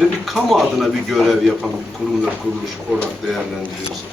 ve bir kamu adına bir görev yapan bir kurum kuruluş olarak değerlendiriyoruz.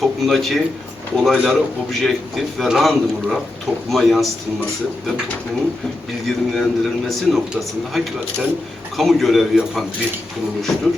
Toplumdaki olayları objektif ve random olarak topluma yansıtılması ve toplumun bilgilendirilmesi noktasında hakikaten kamu görevi yapan bir kuruluştur.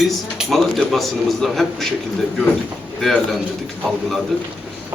Biz Malatya basınımızda hep bu şekilde gördük, değerlendirdik, algıladık.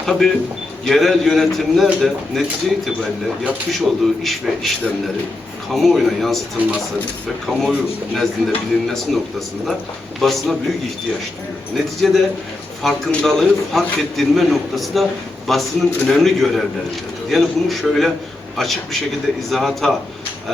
Tabii yerel yönetimler de netice itibariyle yapmış olduğu iş ve işlemleri kamuoyuna yansıtılması ve kamuoyu nezdinde bilinmesi noktasında basına büyük ihtiyaç duyuyor. Neticede farkındalığı fark ettirme noktası da basının önemli görevleridir. Yani bunu şöyle açık bir şekilde izahata e,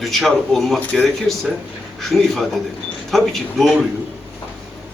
düçar olmak gerekirse şunu ifade edelim. Tabii ki doğruyu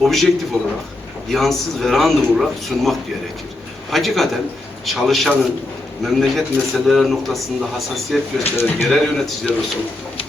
objektif olarak, yansız ve random olarak sunmak gerekir. Hakikaten çalışanın memleket meseleleri noktasında hassasiyet gösteren yerel yöneticiler olsun,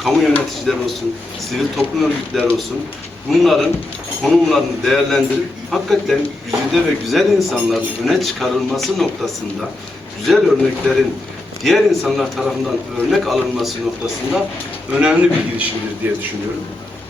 kamu yöneticiler olsun, sivil toplum örgütleri olsun, bunların konumlarını değerlendirip hakikaten güzide ve güzel insanların öne çıkarılması noktasında güzel örneklerin diğer insanlar tarafından örnek alınması noktasında önemli bir girişimdir diye düşünüyorum.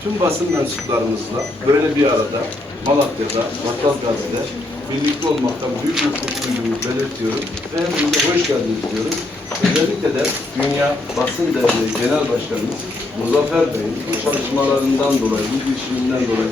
Tüm basın mensuplarımızla böyle bir arada Malatya'da, Battalgazi'de birlikte olmaktan büyük mutluluk duyduğumu belirtiyorum. Ve hepinize hoş geldiniz diyorum. Özellikle de Dünya Basın Derneği Genel Başkanımız Muzaffer Bey'in bu çalışmalarından dolayı, bu girişiminden dolayı